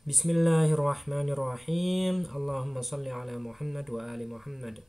Bismillahirrahmanirrahim. Allahumma salli ala Muhammad wa ali Muhammad.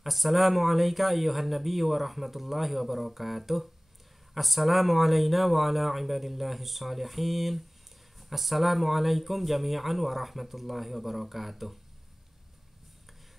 Assalamualaikum ayuhan nabi wa rahmatullahi wa barakatuh. Assalamu alayna wa ala ibadillahi salihin. Assalamualaikum jami'an wa rahmatullahi wa barakatuh.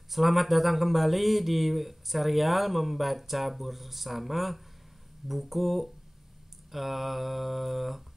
Selamat datang kembali di serial membaca bersama buku uh,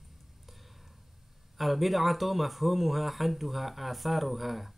Al-bid'atu mafhumuha hadduha atharuha.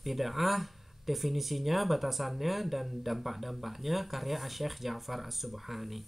Bid'ah definisinya, batasannya dan dampak-dampaknya karya Syekh Ja'far As-Subhani.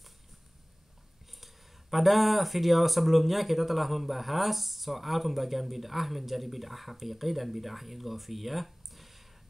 Pada video sebelumnya kita telah membahas soal pembagian bid'ah menjadi bid'ah hakiki dan bid'ah idhofiyah.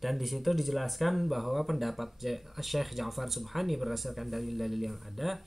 Dan di situ dijelaskan bahwa pendapat Syekh Ja'far Subhani berdasarkan dalil-dalil yang ada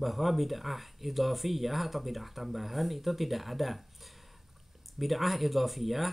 bahwa bid'ah idhofiyah atau bid'ah tambahan itu tidak ada bid'ah idhofiyah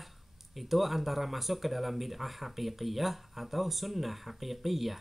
itu antara masuk ke dalam bid'ah hakikiyah atau sunnah hakikiyah.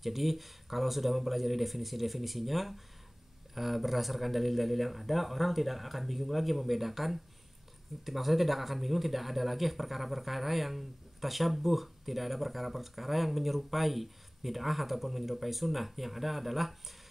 Jadi kalau sudah mempelajari definisi-definisinya e, berdasarkan dalil-dalil yang ada, orang tidak akan bingung lagi membedakan maksudnya tidak akan bingung tidak ada lagi perkara-perkara yang tasyabuh, tidak ada perkara-perkara yang menyerupai bid'ah ataupun menyerupai sunnah. Yang ada adalah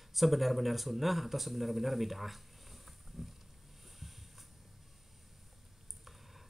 sebenar-benar sunnah atau sebenar-benar bid'ah.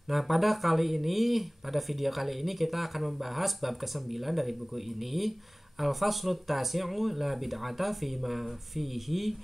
Nah, pada kali ini, pada video kali ini kita akan membahas bab ke-9 dari buku ini, Al-Faslu Tasi'u la bid'ata fi ma fihi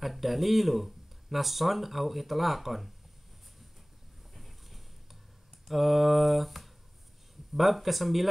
ad-dalilu nasson au itlaqon. Uh, bab ke-9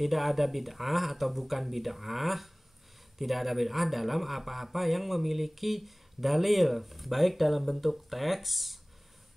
tidak ada bid'ah atau bukan bid'ah tidak ada bid'ah dalam apa-apa yang memiliki dalil baik dalam bentuk teks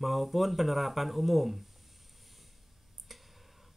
maupun penerapan umum.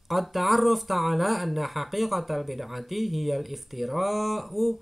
Qad ta'arraf ta'ala anna haqiqatal bid'ati hiyal iftira'u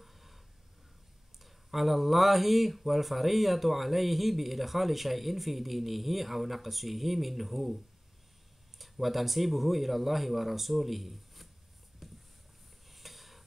ala Allahi wal fariyatu alaihi bi idkhali syai'in fi dinihi aw naqsihi minhu wa tansibuhu ila Allahi wa rasulihi.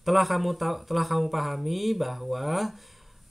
Telah kamu telah kamu pahami bahwa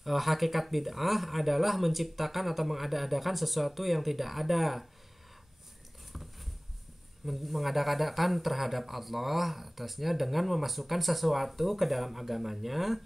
e, hakikat bid'ah adalah menciptakan atau mengada-adakan sesuatu yang tidak ada mengada-adakan terhadap Allah atasnya dengan memasukkan sesuatu ke dalam agamanya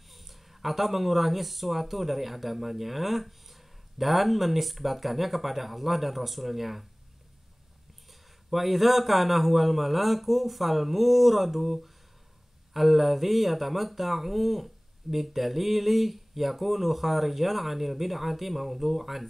atau mengurangi sesuatu dari agamanya dan menisbatkannya kepada Allah dan Rasulnya. Wa idza kana huwal malaku fal muradu alladhi yatamatta'u bidalili yakunu kharijan anil bid'ati maudu'an.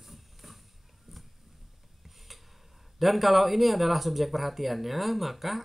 Dan kalau ini adalah subjek perhatiannya, maka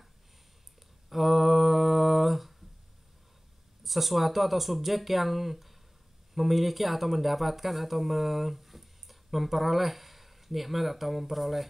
uh, sesuatu atau subjek yang memiliki atau mendapatkan atau me, memperoleh nikmat atau memperoleh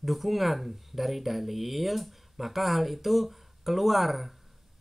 dukungan dari dalil, maka hal itu keluar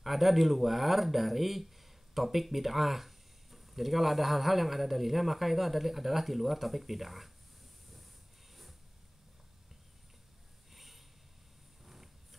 ada di luar dari topik bid'ah. Jadi kalau ada hal-hal yang ada dalilnya maka itu adalah di luar topik bid'ah.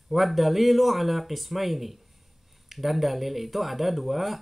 Wad dalilu ala qismaini. Dan dalil itu ada dua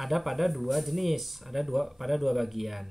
ada pada dua jenis, ada dua pada dua bagian.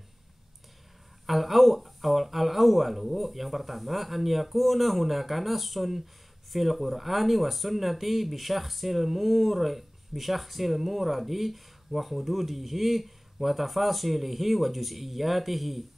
Al awal al awalu yang pertama an yakuna hunaka nasun fil qur'ani was sunnati bi syakhsil mur bi syakhsil muradi wa hududihi wa tafasilihi wa juz'iyatihi.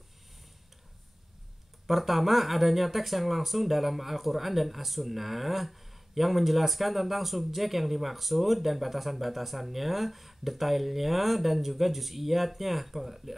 Pertama, adanya teks yang langsung dalam Al-Quran dan As-Sunnah yang menjelaskan tentang subjek yang dimaksud dan batasan-batasannya, detailnya, dan juga juz'iyatnya,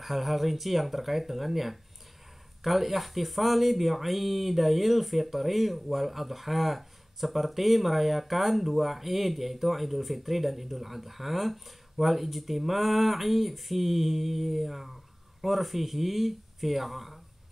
hal-hal rinci yang terkait dengannya. Kal ihtifali bi'idayil fitri wal adha seperti merayakan dua id yaitu Idul Fitri dan Idul Adha wal ijtima'i fi urfihi fi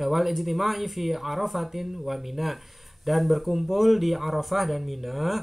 wal ijtima'i fi arafatin wa mina. Dan berkumpul di Arafah dan Mina.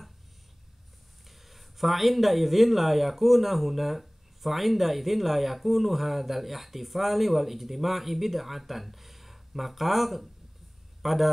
Fa inda idzin la yakuna huna fa inda idzin la yakunu hadzal ihtifali wal ijtima'i bid'atan. Maka pada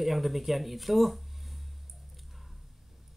yang demikian itu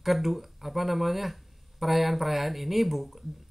kedua apa namanya perayaan-perayaan ini bu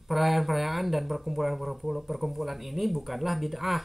perayaan-perayaan dan perkumpulan-perkumpulan ini bukanlah bid'ah.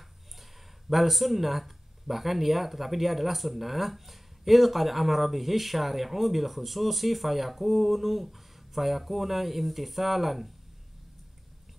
Bal sunnah bahkan dia tetapi dia adalah sunnah. Il qad amara bihi syari'u bil khususi fayakunu fayakuna imtithalan.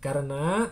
Karena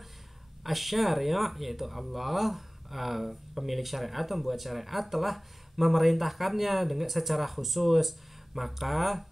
asyari' yaitu Allah uh, pemilik syariat membuat syariat telah memerintahkannya dengan secara khusus. Maka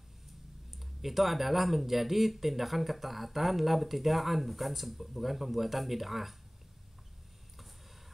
itu adalah menjadi tindakan ketaatan la betidaan bukan bukan pembuatan bid'ah.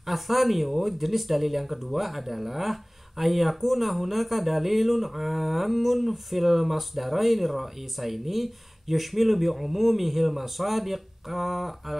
Asaniu jenis dalil yang kedua adalah ayyakuna hunaka dalilun amun fil masdaraini ra'isaini yushmilu bi umumihil masadiqa al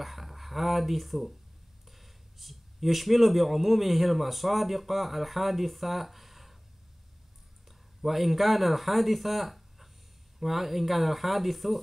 hadithu yushmilu bi umumihil masadiqa al haditha wa in kana al haditha wa in kana al hadithu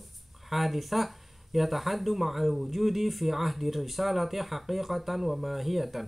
haditha yatahaddu ma'al wujudi fi ahdi risalati haqiqatan wa mahiyatan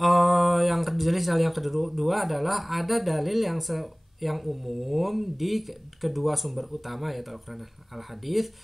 uh, yang jenis dalil yang kedua adalah ada dalil yang se yang umum di kedua sumber utama yaitu Al-Quran Al-Hadis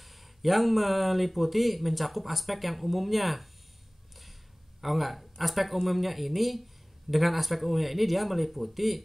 yang meliputi mencakup aspek yang umumnya. Oh enggak, aspek umumnya ini dengan aspek umumnya ini dia meliputi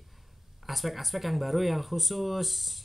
aspek-aspek yang baru yang khusus.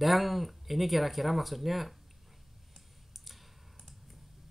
Dan ini kira-kira maksudnya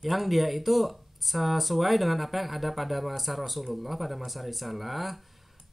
yang dia itu sesuai dengan apa yang ada pada masa Rasulullah pada masa risalah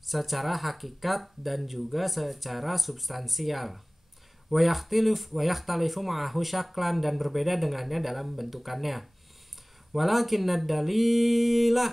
secara hakikat dan juga secara substansial. Wayakhtalifu ma'ahu dan berbeda dengannya dalam bentukannya walakin dalila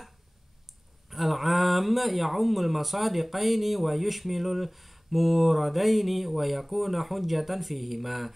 al-amma ya'ummul masadiqaini wa yushmilul muradaini wa yakuna hujjatan fihima.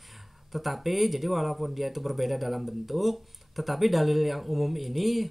Tetapi jadi walaupun dia itu berbeda dalam bentuk tetapi dalil yang umum ini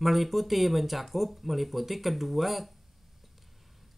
meliputi mencakup meliputi kedua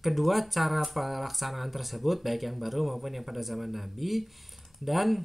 kedua cara pelaksanaan tersebut baik yang baru maupun yang pada zaman Nabi dan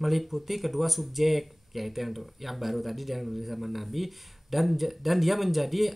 meliputi kedua subjek yaitu yang yang baru tadi yang dari zaman Nabi dan dan dia menjadi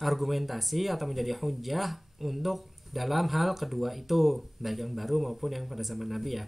argumentasi atau menjadi hujah untuk dalam hal kedua itu baik yang baru maupun yang pada zaman Nabi ya.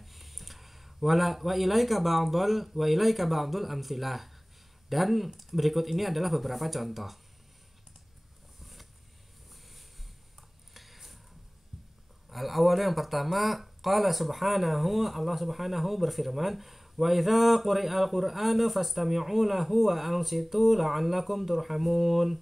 Wala wa ilaika ba'dul wa ilaika ba'dul amsilah. Dan berikut ini adalah beberapa contoh. Al awal yang pertama qala subhanahu Allah subhanahu berfirman wa idza quri'al qur'anu fastami'u lahu wa ansitu la'allakum turhamun.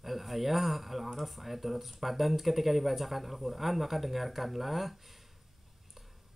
Al-Ayah Al-Araf ayat 204 dan ketika dibacakan Al-Quran maka dengarkanlah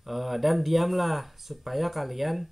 uh, dan diamlah supaya kalian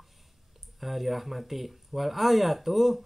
uh, dirahmati. Wal ayatu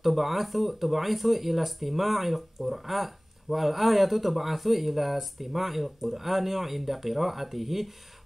tub'atsu tub'atsu ila istima'il qur'an wal ayatu tub'atsu ila istima'il qur'ani 'inda qira'atihi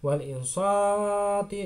wal insati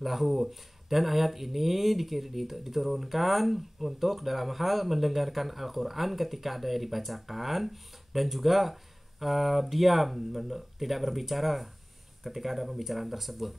lahu. Dan ayat ini diturunkan untuk dalam hal mendengarkan Al-Quran ketika ada yang dibacakan dan juga uh, diam tidak berbicara ketika ada pembicaraan tersebut.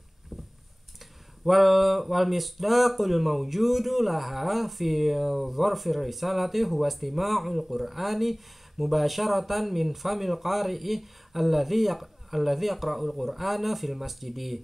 Wal wal misdaqul mawjudu laha fi dharfi risalati huwa istima'ul qur'ani mubasharatan min famil qari'i alladhi alladhi yaqra'ul qur'ana fil masjidi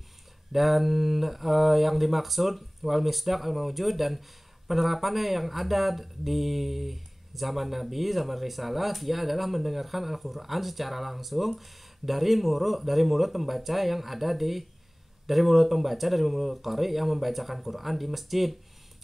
dan uh, yang dimaksud wal misdak al maujud dan penerapannya yang ada di zaman Nabi zaman risalah dia adalah mendengarkan Al-Qur'an secara langsung dari mulut dari mulut pembaca yang ada di dari mulut pembaca dari mulut qari yang membacakan Quran di masjid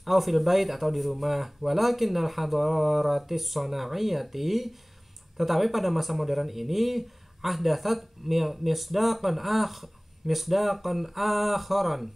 atau fil bait atau di rumah. Walakin al hadaratis sona'iyati tetapi pada masa modern ini ahdathat misdaqan akh misdaqan akharan.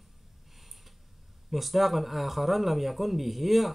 Misdaqan akharan lam yakun bihi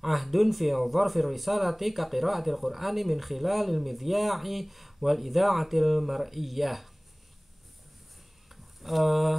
ahdun fi dharfi risalati ka qiraatil qur'ani min khilalil midya'i wal idza'atil mar'iyah. Uh,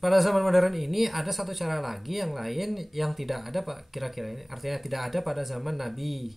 pada zaman modern ini ada satu cara lagi yang lain yang tidak ada pak kira-kira ini artinya tidak ada pada zaman Nabi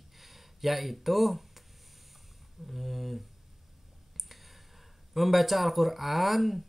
yaitu hmm, membaca Al-Quran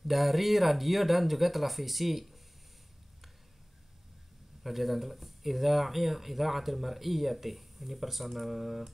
dari radio dan juga televisi. Radio dan idza'iyah idza'atil mar'iyati. Ini personal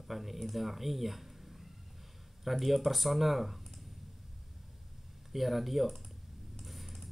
apa nih? Idza'iyah radio personal. Ya radio.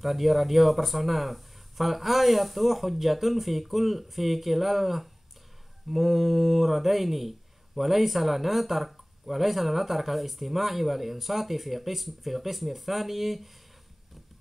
Radio radio personal. Fal ayatu hujjatun fi kul fi kilal muradaini. Walaysa lana tark tarkal istima'i wal insati fi qism fil qismi tsani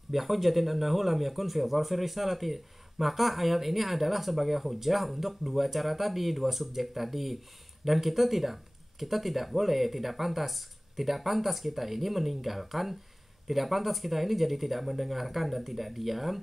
bi hujjatin annahu lam yakun fi dharfi risalati maka ayat ini adalah sebagai hujah untuk dua cara tadi dua subjek tadi dan kita tidak kita tidak boleh tidak pantas tidak pantas kita ini meninggalkan tidak pantas kita ini jadi tidak mendengarkan dan tidak diam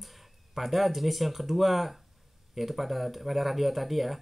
pada jenis yang kedua yaitu pada pada radio tadi ya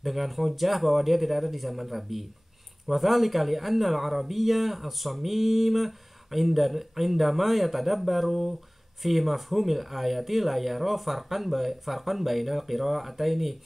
dengan hujah bahwa dia tidak ada di zaman Rabi. Anna al-arabiyya as-samima inda indama yatadabbaru fi mafhumil ayati la yara farqan farqan bainal qira'ataini.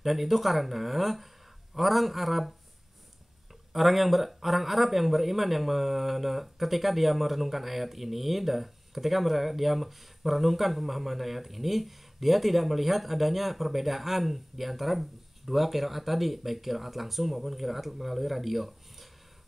Dan itu karena orang Arab orang yang ber, orang Arab yang beriman yang men, ketika dia merenungkan ayat ini dah ketika dia merenungkan pemahaman ayat ini dia tidak melihat adanya perbedaan di antara dua kiraat tadi baik kiraat langsung maupun kiraat melalui radio.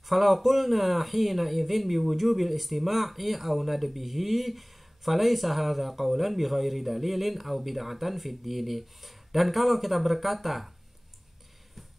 Falau qulna hina idzin biwujubil istima'i aw nadbihi falaisa hadza qawlan bi ghairi dalilin aw bid'atan fid dini. Dan kalau kita berkata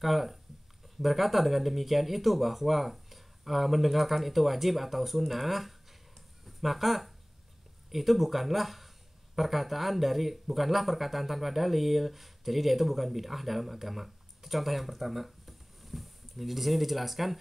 kalau berkata dengan demikian itu bahwa e, mendengarkan itu wajib atau sunnah maka itu bukanlah perkataan dari bukanlah perkataan tanpa dalil. Jadi dia itu bukan bid'ah dalam agama. Itu contoh yang pertama. Jadi di sini dijelaskan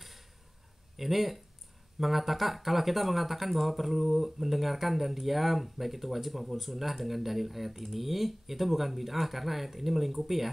ini mengatakan kalau kita mengatakan bahwa perlu mendengarkan dan diam baik itu wajib maupun sunnah dengan dalil ayat ini itu bukan bid'ah karena ayat ini melingkupi ya.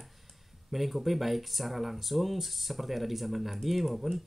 Melingkupi baik secara langsung seperti ada di zaman Nabi maupun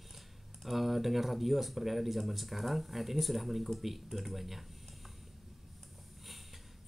uh, dengan radio seperti ada di zaman sekarang ayat ini sudah melingkupi dua-duanya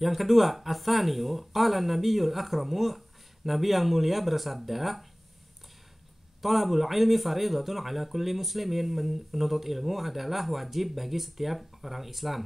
yang kedua athaniyu qala nabiyul akramu nabi yang mulia bersabda Tolabul ilmi faridatun ala kulli muslimin menuntut ilmu adalah wajib bagi setiap orang Islam.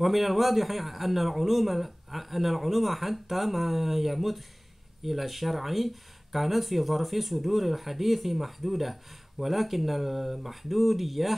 Wa minal wadihi anna al-uluma anna al-uluma hatta ma yamut ila syar'i kanat fi dharfi suduril hadithi mahdudah walakinnal mahdudiyah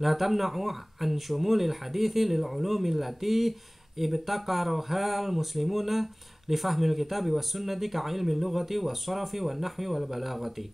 la tamna'u an syumulil hadithi lil ulumi allati ابتكرها المسلمون لفهم الكتاب والسنة كعلم اللغة والصرف والنحو والبلاغة.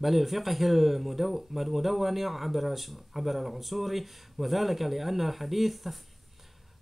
بل الفقه المدون عبر عبر العصور وذلك لأن الحديث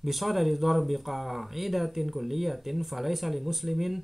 بصدر ضرب قاعدة كلية فليس لمسلم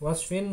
وصف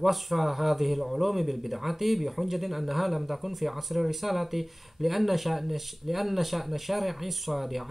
وصف هذه العلوم بالبدعة بحجة أنها لم تكن في عصر الرسالة لأن شأن لأن شأن الشارع الصادع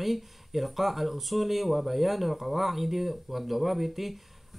إلقاء الأصول وبيان القواعد والضوابط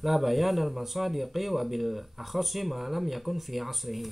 لا بيان المصادق وبالأخص ما لم يكن في عصره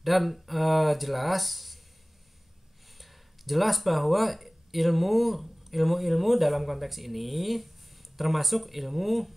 dan uh, jelas jelas bahwa ilmu ilmu-ilmu dalam konteks ini termasuk ilmu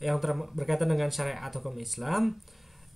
yang berkaitan dengan syariat hukum Islam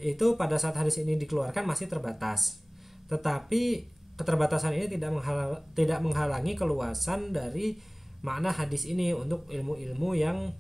itu pada saat hadis ini dikeluarkan masih terbatas. Tetapi keterbatasan ini tidak menghalang, tidak menghalangi keluasan dari makna hadis ini untuk ilmu-ilmu yang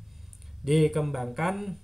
dikembangkan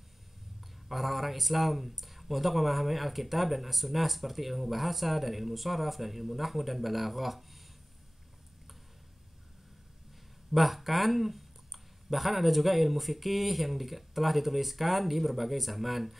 orang-orang Islam untuk memahami Alkitab dan As-Sunnah seperti ilmu bahasa dan ilmu soraf dan ilmu nahwu dan balaghah. Bahkan Bahkan ada juga ilmu fikih yang di, telah dituliskan di berbagai zaman.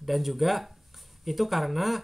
Dan juga itu karena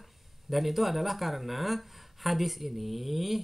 dan itu adalah karena hadis ini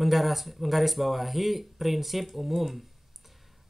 menggaris menggarisbawahi prinsip umum.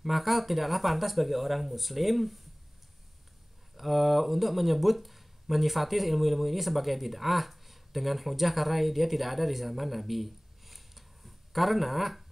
Maka tidaklah pantas bagi orang muslim e, untuk menyebut menyifati ilmu-ilmu ini sebagai bid'ah dengan hujah karena dia tidak ada di zaman Nabi. Karena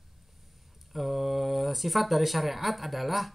e, sifat dari syariat adalah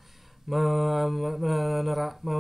me, menera, me,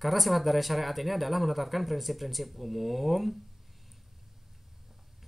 karena sifat dari syariat ini adalah menetapkan prinsip-prinsip umum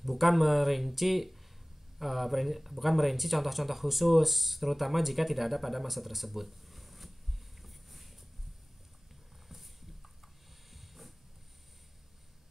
bukan merinci uh, bukan merinci contoh-contoh khusus terutama jika tidak ada pada masa tersebut.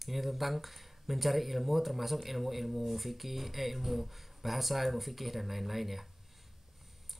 Ini tentang mencari ilmu termasuk ilmu-ilmu fikih eh ilmu bahasa ilmu fikih dan lain-lain ya.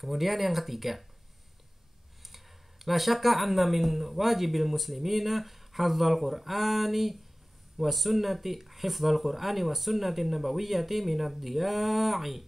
Kemudian yang ketiga. La syakka anna min wajibil muslimina hadzal qur'ani wasunnati hifdzal qur'ani wasunnati nabawiyyati minad diya'i.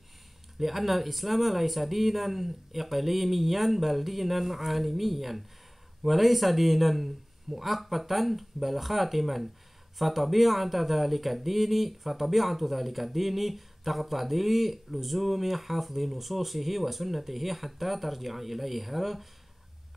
Li'anna al-islam laisa dinan iqlimiyan bal dinan alimiyan. Wa laisa dinan muaqqatan bal khatiman. Fatabi'atu dzalika dini fatabi'atu dzalika taqtadi luzumi hafdhi nususihi wa sunnatihi hatta tarji'a ilaiha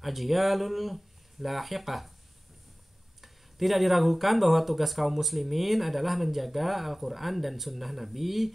ajyalul lahiqah tidak diragukan bahwa tugas kaum muslimin adalah menjaga Al-Quran dan Sunnah Nabi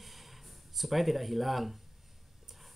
supaya tidak hilang.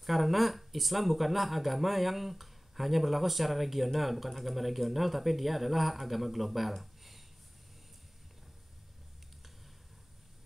Karena Islam bukanlah agama yang hanya berlaku secara regional, bukan agama regional, tapi dia adalah agama global.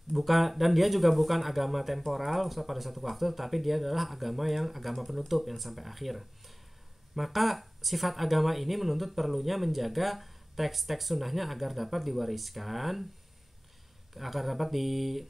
Bukan dan dia juga bukan agama temporal pada satu waktu, tapi dia adalah agama yang agama penutup yang sampai akhir. Maka sifat agama ini menuntut perlunya menjaga teks-teks sunnahnya agar dapat diwariskan agar dapat di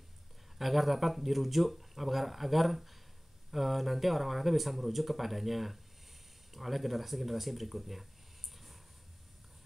agar dapat dirujuk agar agar e, nanti orang-orang itu bisa merujuk kepadanya oleh generasi-generasi berikutnya.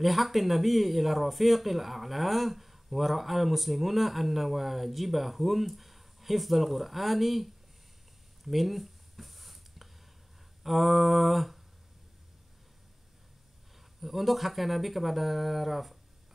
Lihaqqin Nabi ila rafiqil a'la wa ra'al muslimuna anna wajibahum hifdzal qur'ani min uh, untuk haknya Nabi kepada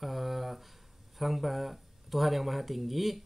uh, sang Tuhan yang Maha Tinggi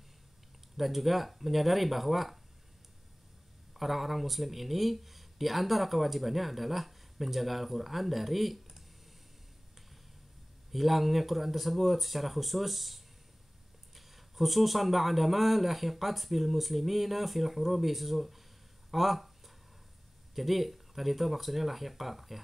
dan juga menyadari bahwa orang-orang Muslim ini di antara kewajibannya adalah menjaga Al-Quran dari hilangnya Quran tersebut secara khusus khususan ba'dama lahiqat bil muslimina fil hurubi oh jadi tadi itu maksudnya lahiqa ya.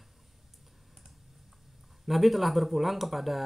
Nabi telah berpulang kepada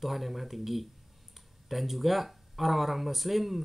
Tuhan yang Maha Tinggi. Dan juga orang-orang Muslim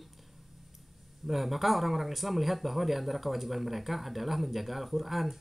nah, maka orang-orang Islam melihat bahwa di antara kewajiban mereka adalah menjaga Al-Quran.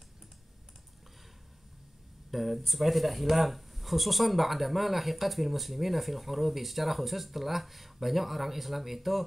Dan supaya tidak hilang khususan ba'dama lahiqat fil muslimina fil hurubi. Secara khusus setelah banyak orang Islam itu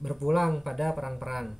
berpulang pada perang-perang.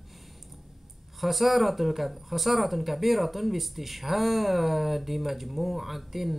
Khasaratul khasaratun kabiratun bistishhadi majmu'atin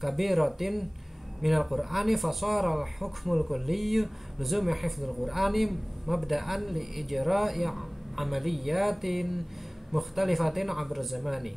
kabiratin minal qur'ani fasara al hukmul kulli luzumi hifdzul qur'ani mabda'an li ijra'i amaliyatin mukhtalifatin abr zamani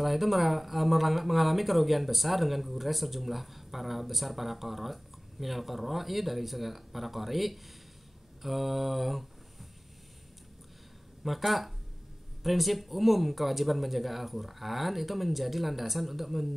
setelah itu mengalami kerugian besar dengan gugurnya sejumlah para besar para koro minal qara'i dari para qari uh, maka prinsip umum kewajiban menjaga Al-Quran itu menjadi landasan untuk men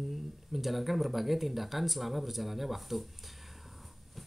menjalankan berbagai tindakan selama berjalannya waktu.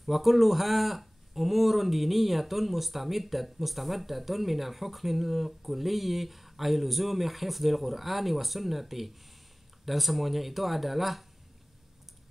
Wa kulluha umurun diniyatun mustamiddat mustamaddatun minal hukmin kulliyi ailuzumi hifdzil qur'ani was sunnati. Dan semuanya itu adalah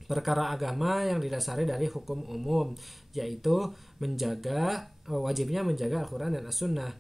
perkara agama yang didasari dari hukum umum yaitu menjaga wajibnya menjaga Al-Qur'an dan As-Sunnah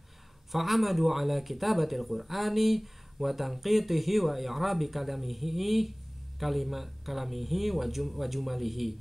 fa'amadu ala kitabatil qur'ani wa tanqitihi wa i'rabi kalamihi kalima kalamihi wa, jum, wa jumalihi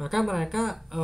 maka mereka e,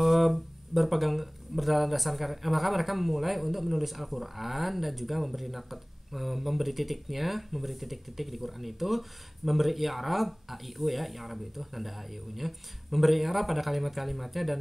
berpegang berdasarkan eh, maka mereka memulai untuk menulis Al-Qur'an dan juga memberi nakat memberi titiknya memberi titik-titik di Quran itu. Memberi i'rab aiu ya i'rab itu tanda aiu-nya. Memberi i'rab pada kalimat-kalimatnya dan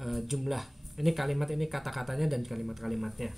e, jumlah. Ini kalimat ini kata-katanya dan kalimat-kalimatnya.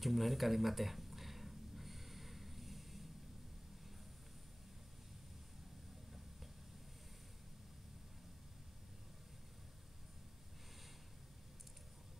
Jumlahnya kalimat ya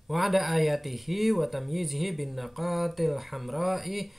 wa ada ayatihi wa tamyizihi bin naqatil hamra'i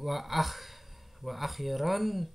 wa akh wa akhiran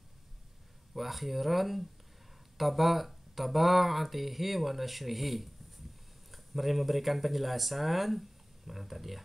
wa akhiran taba taba'atihi wa nashrihi. Memberikan penjelasan. Mana tadi ya?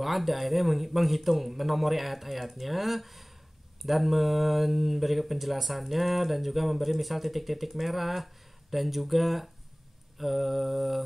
Ada akhirnya menghitung menomori ayat-ayatnya dan memberi penjelasannya dan juga memberi misal titik-titik merah dan juga eh,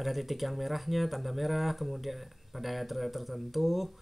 ada titik yang merahnya tanda merah kemudian pada ayat tertentu.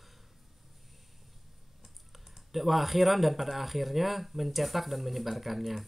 Wa akhiran dan pada akhirnya mencetak dan menyebarkannya.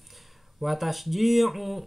Wa tasji'u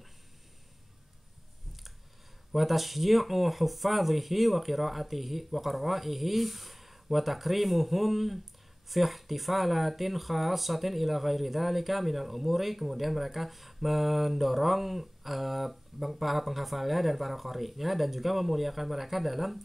wa tasji'u huffadhihi wa qira'atihi wa qara'ihi wa takrimuhum fi ihtifalatin khassatin ila ghairi dzalika minal umuri. Kemudian mereka mendorong uh, para penghafalnya dan para qari'nya dan juga memuliakan mereka dalam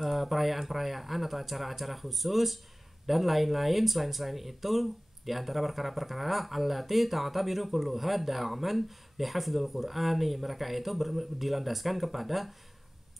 uh, perayaan-perayaan atau acara-acara khusus dan lain-lain. Selain-selain itu di antara perkara-perkara allati ta'tabiru kulluha da'man li hafdzul qur'ani. Mereka itu ber, dilandaskan kepada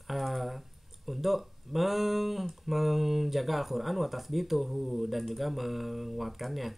uh, untuk meng, menjaga Al-Qur'an wa tathbituhu dan juga menguatkannya.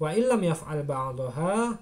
Wa illam yaf'al ba'daha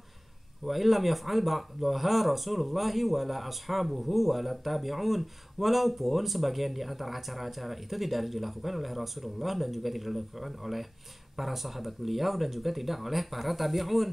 wa illam yaf'al ba'daha Rasulullah wala ashabuhu wala tabi'un. Walaupun sebagian di antara acara-acara itu tidak dilakukan oleh Rasulullah dan juga tidak dilakukan oleh para sahabat beliau dan juga tidak oleh para tabi'un.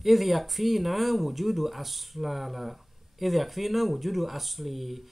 Idh yakfina wujudu aslala idh yakfina wujudu asli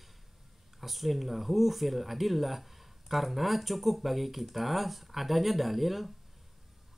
aslin lahu fil adillah karena cukup bagi kita adanya dalil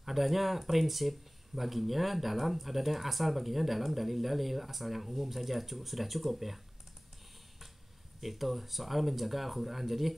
adanya prinsip baginya dalam adanya asal baginya dalam dalil-dalil asal yang umum saja cukup, sudah cukup ya itu soal menjaga Al-Quran jadi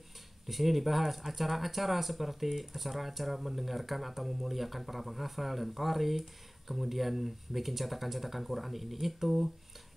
di sini dibahas acara-acara seperti acara-acara mendengarkan atau memuliakan para penghafal dan qari, kemudian bikin cetakan-cetakan Quran ini itu.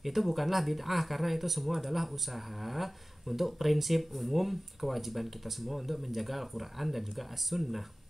Itu bukanlah bid'ah karena itu semua adalah usaha untuk prinsip umum kewajiban kita semua untuk menjaga Al-Qur'an dan juga As-Sunnah.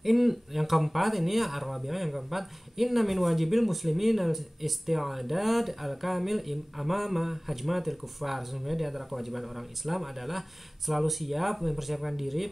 In yang keempat ini ya Arwabiah yang keempat inna min wajibil muslimin al isti'adad al kamil im amama hajmatil kufar sesungguhnya di antara kewajiban orang Islam adalah selalu siap mempersiapkan diri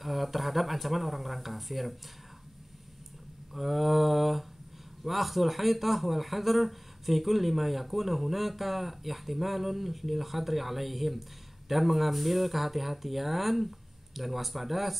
uh, terhadap ancaman orang-orang kafir. Uh, wa haitah wal hadr fi kulli ma yakuna hunaka ihtimalun lil khadri alaihim. Dan mengambil kehati-hatian dan waspada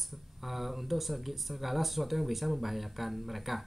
uh, untuk segala sesuatu yang bisa membahayakan mereka.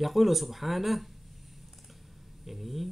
Yaqulu subhana ini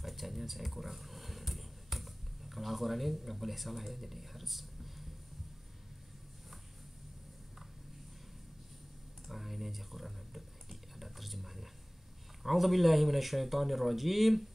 bacanya saya kurang. Kalau Al-Quran ini nggak boleh salah ya, jadi harus. Nah ini aja Quran ada, terjemahnya. A'udzubillahi minasyaitonirrajim.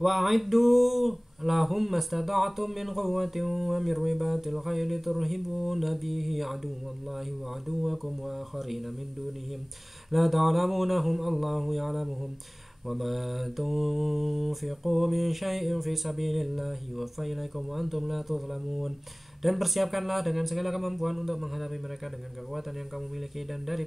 وأعدوا لهم ما استطعتم من قوة ومن رباط الخيل ترهبون به عدو الله وعدوكم وآخرين من دونهم. لا تعلمونهم الله يعلمهم. وما تنفقوا من شيء في سبيل الله يوفى إليكم وأنتم لا تظلمون. Dan persiapkanlah dengan segala kemampuan untuk menghadapi mereka dengan kekuatan yang kamu miliki dan dari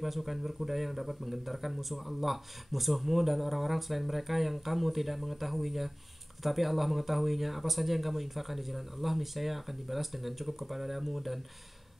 pasukan berkuda yang dapat menggentarkan musuh Allah, musuhmu dan orang-orang selain mereka yang kamu tidak mengetahuinya. Tetapi Allah mengetahuinya apa saja yang kamu infakkan di jalan Allah niscaya akan dibalas dengan cukup kepadamu dan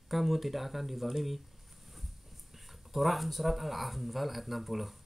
kamu tidak akan dizalimi. Quran surat Al-Anfal ayat 60.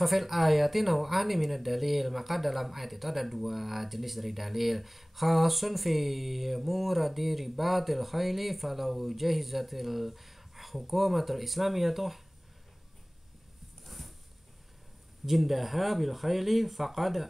Fafil ayati naw'ani minad dalil. Maka dalam ayat itu ada dua jenis dari dalil. Khasun fi muradi ribatil khayli Falau jahizatil hukumatul islamiyatu Jindaha bil khayli Faqad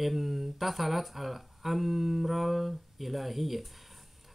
imtathalat al amral ilahi.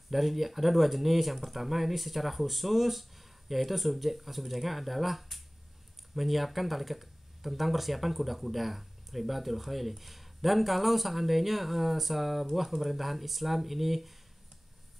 Dari ada dua jenis. Yang pertama ini secara khusus yaitu subjek subjeknya adalah menyiapkan tali ke, tentang persiapan kuda-kuda ribatul khayli dan kalau seandainya uh, sebuah pemerintahan Islam ini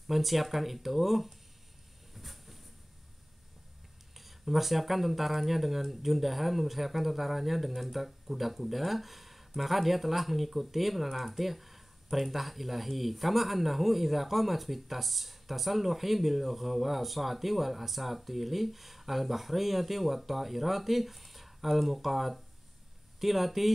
menyiapkan itu mempersiapkan tentaranya dengan jundahan mempersiapkan tentaranya dengan kuda-kuda maka dia telah mengikuti menaati perintah ilahi. Kama annahu idza qamat bitas tasalluhi bil ghawasati wal asatili al bahriyati wat ta'irati al muqatilati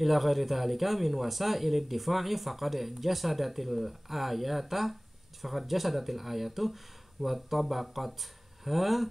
ila ghairi dhalika min wasailid difa'i faqad jasadatil ayata faqad jasadatil ayatu wa tabaqatha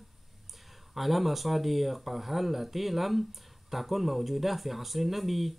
ala masadiqaha allati lam takun mawjudah fi asrin nabi.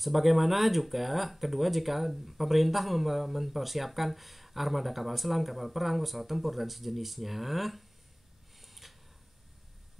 Sebagaimana juga kedua jika pemerintah mempersiapkan armada kapal selam, kapal perang, pesawat tempur dan sejenisnya.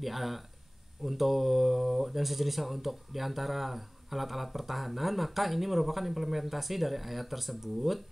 Di untuk dan sejenisnya untuk di antara alat-alat pertahanan maka ini merupakan implementasi dari ayat tersebut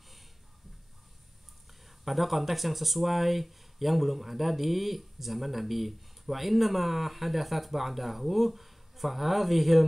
pada konteks yang sesuai yang belum ada di zaman Nabi. Wa innama hadathat ba'dahu fahadhil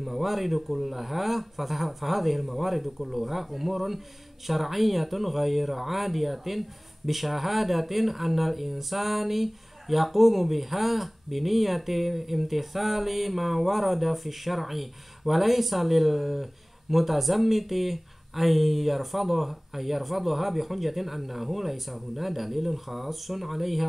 mawaridu kullaha fahadhil mawaridu kulluha umurun syar'iyyatun ghairu adiyatin bisyahadatin annal insani yaqumu biha biniyati imtithali ma warada fi syar'i wa laysa lil mutazammiti ay yarfadha ay yarfadha bi hujjatin annahu laysa huna dalilun khassun 'alayha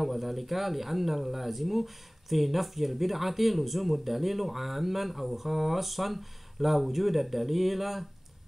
wa dhalika li anna lazimu fi nafyil bid'ati luzumud dalilu amman aw khassan la wujuda dalila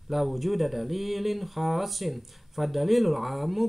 la wujuda dalilin khassin fadalilul amu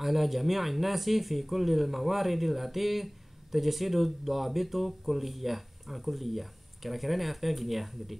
ala jami'in nasi fi kullil mawaridil lati tajsidu dhabitu kulliyah al kulliyah kira-kira ini artinya gini ya jadi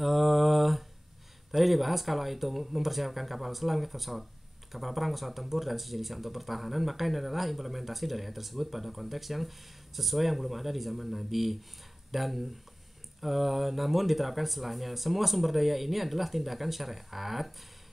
uh, tadi dibahas kalau itu mempersiapkan kapal selam pesawat kapal perang, pesawat tempur, dan sejenisnya untuk pertahanan, maka ini adalah implementasi dari ayat tersebut pada konteks yang sesuai yang belum ada di zaman Nabi. Dan e, namun diterapkan setelahnya. Semua sumber daya ini adalah tindakan syariat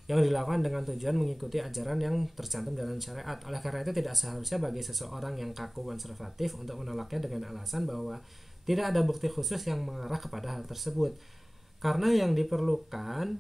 yang dilakukan dengan tujuan mengikuti ajaran yang tercantum dalam syariat. Oleh karena itu tidak seharusnya bagi seseorang yang kaku konservatif untuk menolaknya dengan alasan bahwa tidak ada bukti khusus yang mengarah kepada hal tersebut. Karena yang diperlukan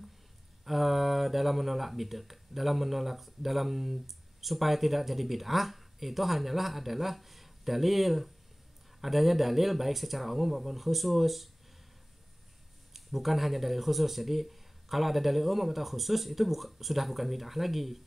uh, dalam menolak bid'ah dalam menolak dalam supaya tidak jadi bid'ah itu hanyalah adalah dalil adanya dalil baik secara umum maupun khusus bukan hanya dalil khusus jadi kalau ada dalil umum atau khusus itu buka, sudah bukan bid'ah lagi.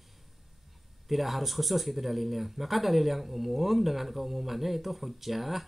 Tidak harus khusus gitu dalilnya. Maka dalil yang umum dengan keumumannya itu hujah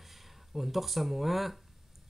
untuk semua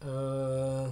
eh,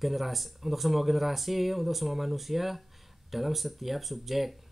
generasi untuk semua generasi untuk semua manusia dalam setiap subjek.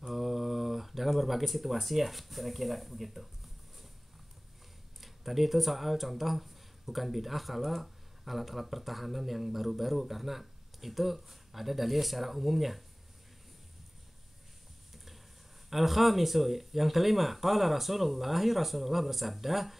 Uh, dalam berbagai situasi ya kira-kira begitu. Tadi itu soal contoh bukan bid'ah kalau alat-alat pertahanan yang baru-baru karena itu ada dalil secara umumnya Al-khamisu yang kelima qala Rasulullah Rasulullah bersabda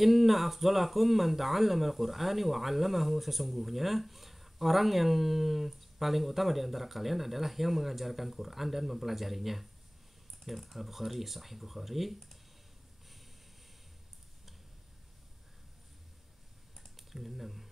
Inna afdolakum man ta'allama al-Qur'ani wa 'allamahu sesungguhnya orang yang paling utama di antara kalian adalah yang mengajarkan Quran dan mempelajarinya. Ya, Al-Bukhari, Sahih Bukhari. Wa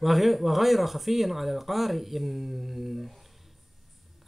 ghaira khafiyin 'ala al-qari'in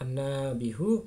annabihu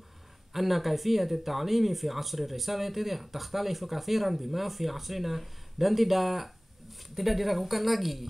anna kaifiyat ta'limi fi asri risalati takhtalifu katsiran bima fi asrina dan tidak tidak diragukan lagi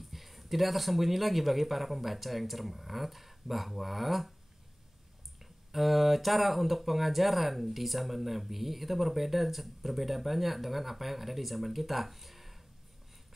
tidak tersembunyi lagi bagi para pembaca yang cermat bahwa e, cara untuk pengajaran di zaman Nabi itu berbeda berbeda banyak dengan apa yang ada di zaman kita.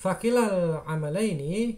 Fakilal amalaini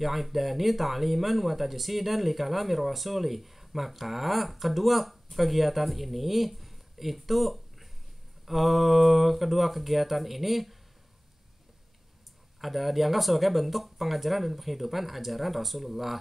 ya'iddani ta'liman wa tajsidan li kalami rasuli. Maka kedua kegiatan ini itu uh, kedua kegiatan ini ada dianggap sebagai bentuk pengajaran dan penghidupan ajaran Rasulullah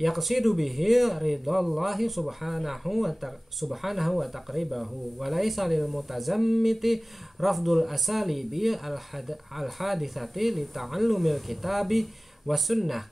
yaqsidu bihi ridallahi subhanahu wa subhanahu wa taqribahu wa laisa lil mutazammiti rafdul asalibi al hadithati li ta'allumil kitabi was sunnah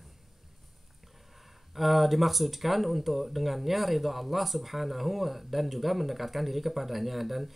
uh, dimaksudkan untuk dengannya ridho Allah Subhanahu dan juga mendekatkan diri kepadanya dan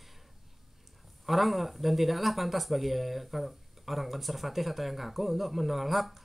orang dan tidaklah pantas bagi orang konservatif atau yang kaku untuk menolak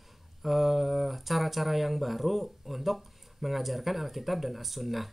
eh, cara-cara uh, yang baru untuk mengajarkan Alkitab dan As-Sunnah.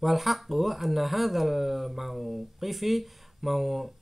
Wal haqqu anna hadzal mauqifi mau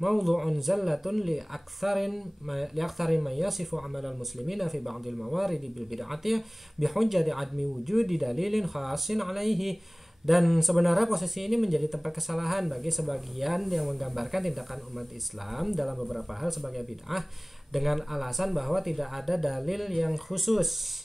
mawdu'un zallatun li aktsarin li aktsarin ma yasifu amal al muslimina fi ba'd al mawarid bil bid'ati bi hujjati admi wujudi dalilin khasin alaihi. Dan sebenarnya posisi ini menjadi tempat kesalahan bagi sebagian yang menggambarkan tindakan umat Islam dalam beberapa hal sebagai bid'ah dengan alasan bahwa tidak ada dalil yang khusus.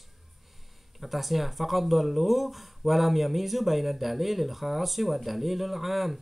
Atasnya faqad dallu walam yamizu baina dalilil khasi wa dalilul am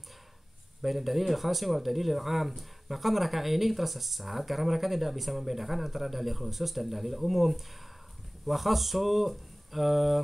baina dalilil khasi wal dalilil am. Maka mereka ini tersesat karena mereka tidak bisa membedakan antara dalil khusus dan dalil umum. Wa khassu uh,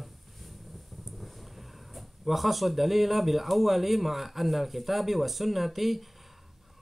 wa khassu dalila bil awwali ma anna al kitabi was sunnati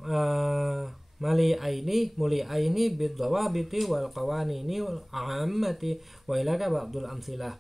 uh, mali aini muli aini bidawabiti wal qawanini ammati wa ilaka ba'dul amsilah.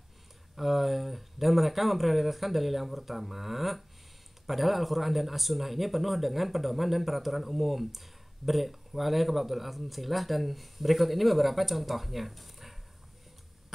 Uh, dan mereka memprioritaskan dalil yang pertama padahal Al-Quran dan As-Sunnah ini penuh dengan pedoman dan peraturan umum amsilah dan berikut ini beberapa contohnya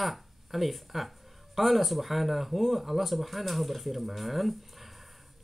A alif A Qala subhanahu Allah subhanahu berfirman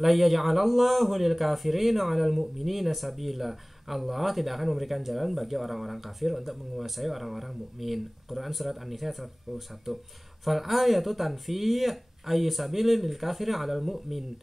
La yaj'alallahu lil kafirina 'alal mu'minina sabila Allah tidak akan memberikan jalan bagi orang-orang kafir untuk menguasai orang-orang mukmin. Quran surat An-Nisa 101. Fal ayatu tanfi ayyi sabilin lil kafir 'alal mu'min.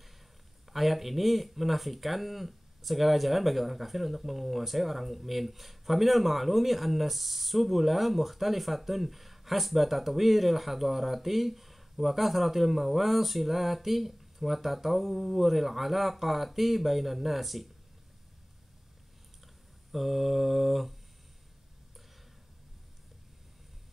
Ayat ini menafikan segala jalan bagi orang kafir untuk menguasai orang mukmin. Faminal ma'lumi anna subula mukhtalifatun hasba tatwiril hadarati wa kathratil mawasilati wa tatawwuril alaqati bainan nasi uh,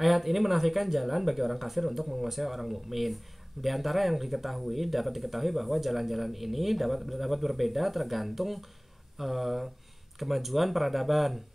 ayat ini menafikan jalan bagi orang kafir untuk menguasai orang mukmin. Di antara yang diketahui dapat diketahui bahwa jalan-jalan ini dapat dapat berbeda tergantung uh, kemajuan peradaban.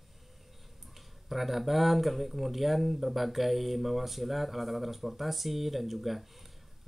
Peradaban kemudian berbagai mawasilat, alat-alat transportasi dan juga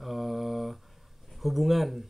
uh, hubungan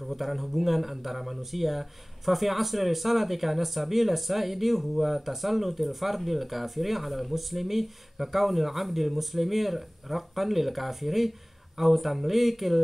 perputaran hubungan antara manusia fa fi asri risalati kana sabila sa'idi huwa tasallutil fardil kafiri 'ala muslimi ka kaunil 'abdil muslimi raqqan lil kafiri au tamlikil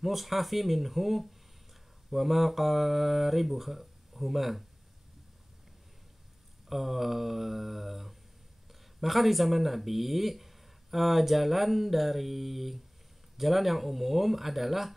mushafi minhu wa qaribuhuma uh, maka di zaman Nabi uh, jalan dari jalan yang umum adalah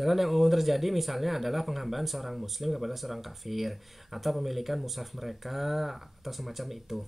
Jalan yang umum terjadi misalnya adalah penghambaan seorang muslim kepada seorang kafir atau pemilikan mushaf mereka atau semacam itu.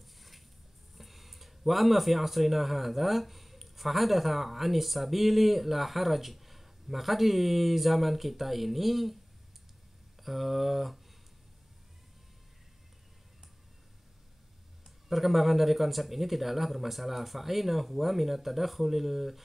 Wa amma fi asrina hadza fahadatha anis sabili la haraj. Maka di zaman kita ini uh, perkembangan dari konsep ini tidaklah bermasalah. Fa'aina huwa minat tadakhulil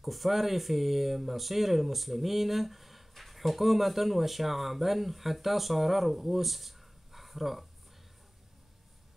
kufari fi masiril muslimina hukumatun wa sya'aban hatta sara ru'us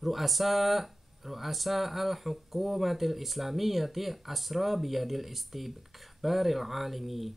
ru'asa ru'asa al hukumatil islamiyati asra biyadil istibbaril alimi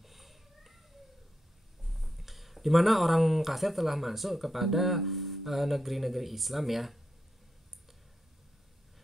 di mana orang kafir telah masuk kepada eh, negeri-negeri uh, Islam ya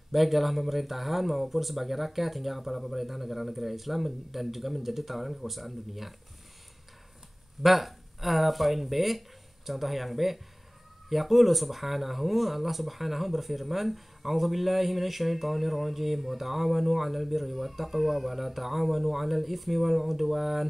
baik dalam pemerintahan maupun sebagai rakyat hingga kepala pemerintah negara-negara Islam dan juga menjadi tawanan kekuasaan dunia. Ba uh, poin B contoh yang B Yaqulu subhanahu Allah subhanahu berfirman A'udzubillahi minasyaitonir rajim wa ta'awanu 'alal birri wat taqwa wa la ta'awanu 'alal itsmi wal 'udwan.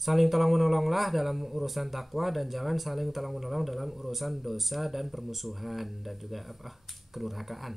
Saling tolong menolonglah dalam urusan takwa dan jangan saling tolong menolong dalam urusan dosa dan permusuhan dan juga apa? Kedurhakaan.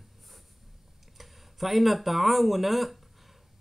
Fa inna ta'awuna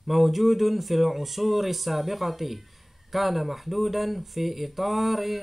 mawjudun fil usuri sabiqati kana mahdudan fi itari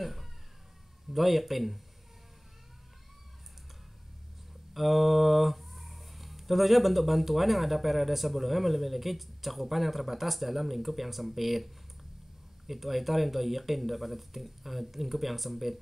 daiqin uh, tentunya bentuk bantuan yang ada periode sebelumnya memiliki cakupan yang terbatas dalam lingkup yang sempit itu itarin daiqin pada uh, lingkup yang sempit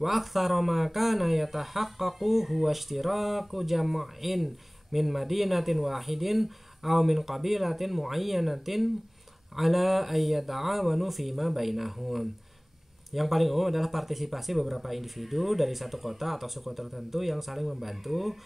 wa aktsara ma kana yatahaqqaqu huwa min madinatin wahidin aw min qabilatin muayyanatin ala ayyata'awanu fima bainahum. Yang paling umum adalah partisipasi beberapa individu dari satu kota atau suku tertentu yang saling membantu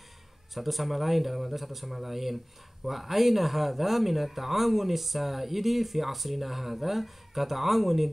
satu sama lain dalam bantu satu sama lain. Wa aina hadza min at-ta'awuni sa'idi fi asrina hadza ka ta'awuni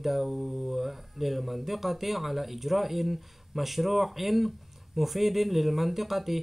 lil mantiqati ala ijra'in masyru'in mufidin lil mantiqati.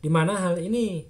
Di mana hal ini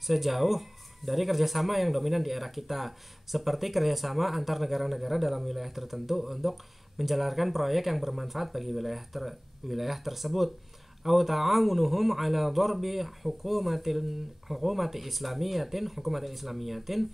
sejauh dari kerjasama yang dominan di era kita, seperti kerjasama antar negara-negara dalam wilayah tertentu untuk menjalankan proyek yang bermanfaat bagi wilayah ter, wilayah tersebut. Au ala darbi hukumatin hukumati islamiyatin hukumatin islamiyatin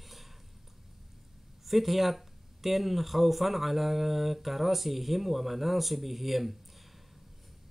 fithiyatin khaufan ala karasihim wa manasibihim.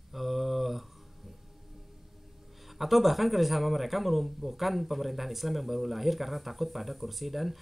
Uh, atau bahkan kerjasama mereka melumpuhkan pemerintahan Islam yang baru lahir karena takut pada kursi dan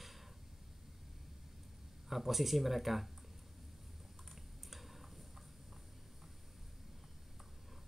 uh, posisi mereka.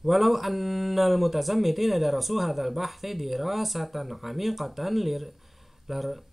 Walau annal mutazammitin darasu hadzal bahthi dirasatan 'amiqatan lir lar,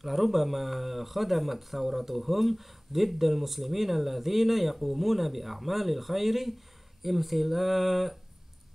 larubama khadamat thawratuhum diddal muslimin alladhina yaqumuna bi a'malil khairi imthila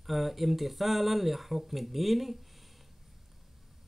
uh, imtithalan li hukmid dini.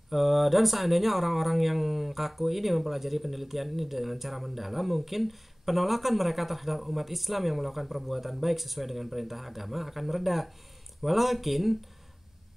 Uh, dan seandainya orang-orang yang kaku ini mempelajari penelitian ini dengan cara mendalam mungkin penolakan mereka terhadap umat Islam yang melakukan perbuatan baik sesuai dengan perintah agama akan mereda. Walakin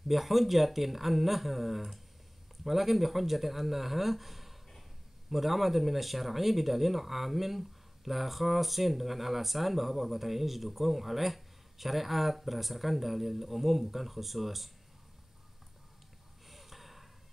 bihujjatin annaha. Walakin bihujjatin annaha mudamatin minasyara'i bidalin amin la khasin dengan alasan bahwa perbuatan ini didukung oleh syariat berdasarkan dalil umum bukan khusus.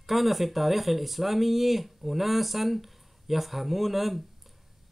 Karena fit tarikhil islami unasan yafhamuna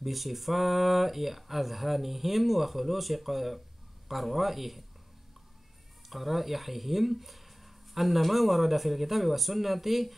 bisifai adhanihim wa khulusi qara'ih qara'ihim annama warada fil kitab wa sunnati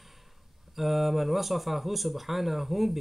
Eh, man wasafahu subhanahu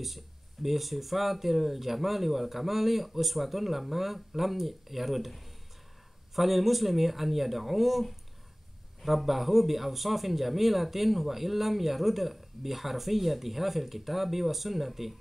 bisifatil jamali wal kamali uswatun lama lam yarud falil muslimi an yad'u rabbahu bi awsafin jamilatin wa illam yarud bi harfiyatiha fil kitabi was sunnati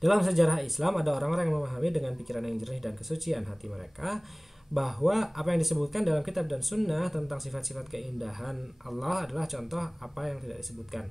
dalam sejarah Islam ada orang-orang yang memahami dengan pikiran yang jernih dan kesucian hati mereka bahwa apa yang disebutkan dalam kitab dan sunnah tentang sifat-sifat keindahan Allah adalah contoh apa yang tidak disebutkan.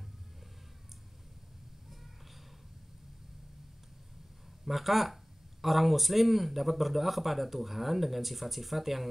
Maka orang muslim dapat berdoa kepada Tuhan dengan sifat-sifat yang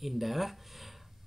indah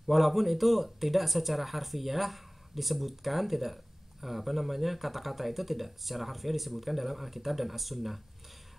walaupun itu tidak secara harfiah disebutkan tidak apa namanya kata-kata itu tidak secara harfiah disebutkan dalam Alkitab dan As-Sunnah.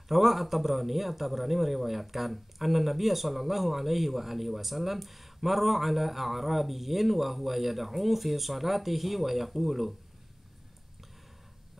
Rawa At-Tabrani, At-Tabrani meriwayatkan, anna Nabi sallallahu alaihi wa alihi wasallam marra ala a'rabiyyin wa huwa yad'u fi salatihi wa yaqulu.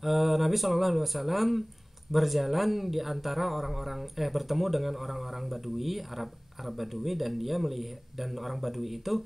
Uh, Nabi sallallahu alaihi wasallam berjalan di antara orang-orang eh bertemu dengan orang-orang Badui Arab Arab Badui dan dia melihat dan orang Badui itu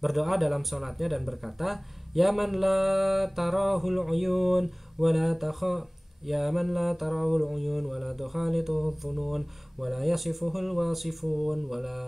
berdoa dalam sholatnya dan berkata ya man la tarahul uyun wa la takha ya man la tarahul uyun wa la tukhalituhu dhunun wa la yasifuhul wasifun wa la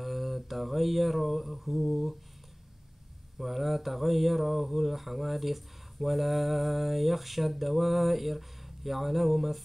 taghayyarahu wa la taghayyarahu al wa la yakhsha dawair يعلم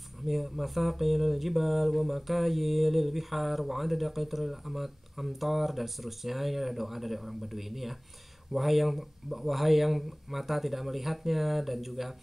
مثاقيل الجبال ومكايل البحار وعدد قطر الأمطار dan seterusnya ini ada doa dari orang Badui ini ya wahai yang wahai yang mata tidak melihatnya dan juga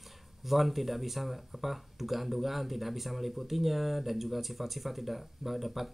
Von tidak bisa apa dugaan-dugaan tidak bisa meliputinya dan juga sifat-sifat tidak dapat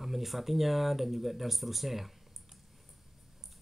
uh, menyifatinya dan juga dan seterusnya ya.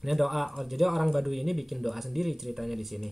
Ini doa. Jadi orang Baduy ini bikin doa sendiri ceritanya di sini.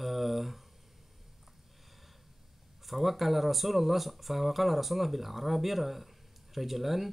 Uh, Fawakala Rasulullah fawakala Rasulullah bil Arabi rajulan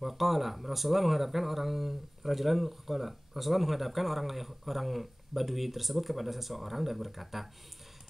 waqala. Rasulullah menghadapkan orang rajulan waqala. Rasulullah menghadapkan orang orang Badui tersebut kepada seseorang dan berkata,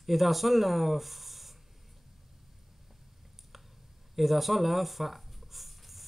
"Idza shalla idza shalla fa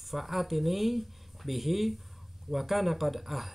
fa'atini bihi wa kana qad ah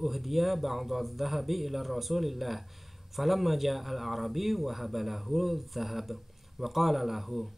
uhdiya ba'dadh dhahabi ila Rasulillah falamma ja'a al-arabi wa habalahu dhahab waqala lahu.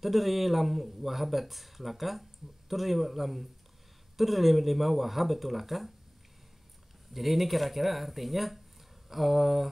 Tadri lam wahabat laka? Tadri lam tadri lima wahabatu laka? Jadi ini kira-kira artinya uh,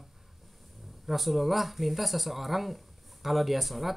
Rasulullah minta seseorang kalau dia sholat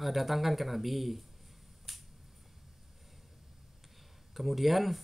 uh, datangkan ke Nabi. Kemudian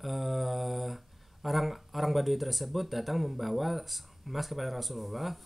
uh, orang orang Badui tersebut datang membawa emas kepada Rasulullah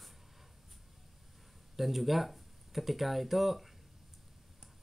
dan juga ketika itu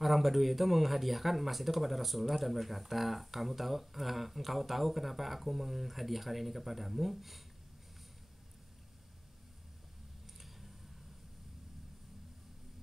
orang Badui itu menghadiahkan emas itu kepada Rasulullah dan berkata, "Kamu tahu uh, engkau tahu kenapa aku menghadiahkan ini kepadamu?"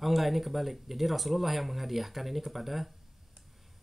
Oh enggak ini kebalik. Jadi Rasulullah yang menghadiahkan ini kepada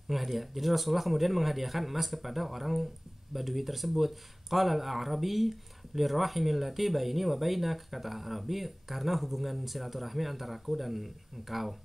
menghadiah. Jadi Rasulullah kemudian menghadiahkan emas kepada orang Badui tersebut. Qala al-Arabi lirrahimil lati baini wa bainak kata Arabi karena hubungan silaturahmi antara aku dan engkau.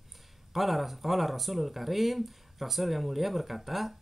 Qala Rasulul Karim, Rasul yang mulia berkata,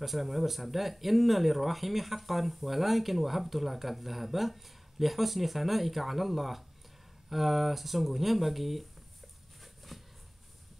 Rasul yang mulia bersabda, "Inna lirrahimi haqqan, walakin wahabtu laka dhahaba li husni thana'ika 'ala Allah." Uh, sesungguhnya bagi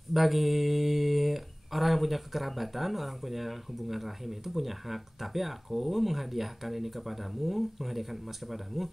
bagi orang yang punya kekerabatan, orang punya hubungan rahim itu punya hak. Tapi aku menghadiahkan ini kepadamu, menghadiahkan emas kepadamu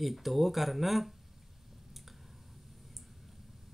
itu karena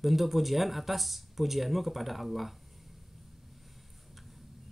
bentuk pujian atas pujianmu kepada Allah.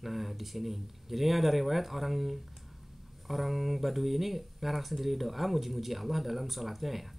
Nah, di sini. Jadi ada riwayat orang orang Badui ini ngarang sendiri doa muji-muji Allah dalam sholatnya ya.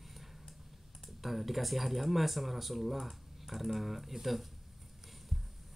Dikasih hadiah emas sama Rasulullah karena itu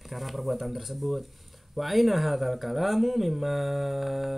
karena perbuatan tersebut. Wa aina hadzal kalamu mimma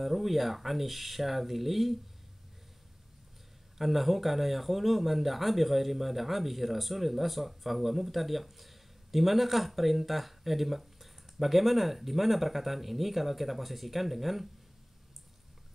ruya anisyadzili annahu kana yaqulu man da'a bi ghairi ma da'a bihi Rasulullah fa huwa mubtadi'. Di manakah perintah eh di bagaimana di mana perkataan ini kalau kita posisikan dengan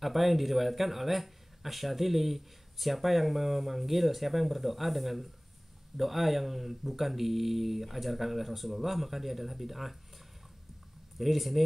apa yang diriwayatkan oleh Asyadili siapa yang memanggil siapa yang berdoa dengan doa yang bukan diajarkan oleh Rasulullah maka dia adalah bid'ah. Jadi di sini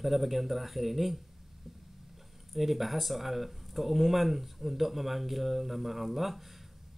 pada bagian terakhir ini ini dibahas soal keumuman untuk memanggil nama Allah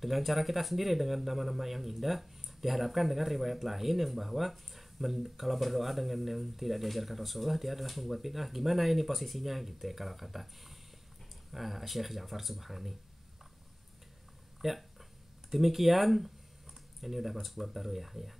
dengan cara kita sendiri dengan nama-nama yang indah dihadapkan dengan riwayat lain yang bahwa men, kalau berdoa dengan yang tidak diajarkan Rasulullah dia adalah membuat bid'ah. Gimana ini posisinya? Gitu ya kalau kata uh, Syekh Ja'far Subhani. Ya demikian ini udah masuk bab baru ya ya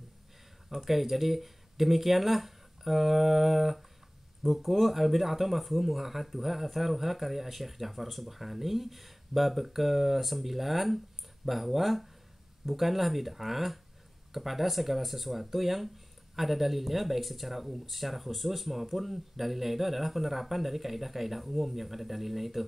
oke jadi demikianlah uh, buku al bidah atau mafhum muhahaduha atharuha karya Syekh Ja'far Subhani bab ke-9 bahwa bukanlah bid'ah kepada segala sesuatu yang ada dalilnya baik secara um, secara khusus maupun dalilnya itu adalah penerapan dari kaidah-kaidah umum yang ada dalilnya itu.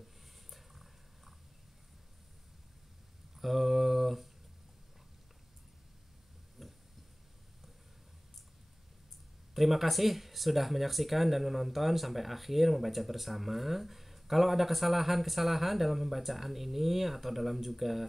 Uh, Terima kasih sudah menyaksikan dan menonton sampai akhir membaca bersama. Kalau ada kesalahan-kesalahan dalam pembacaan ini atau dalam juga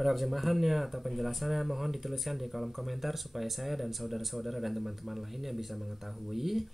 penerjemahannya atau penjelasannya mohon dituliskan di kolom komentar supaya saya dan saudara-saudara dan teman-teman lainnya bisa mengetahui.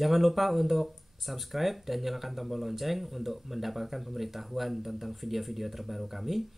Jangan lupa untuk subscribe dan nyalakan tombol lonceng untuk mendapatkan pemberitahuan tentang video-video terbaru kami.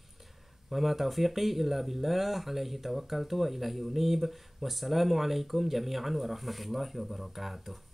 Wa ma taufiqi illa billah alaihi tawakkaltu wa ilahi unib. Wassalamualaikum jami'an warahmatullahi wabarakatuh.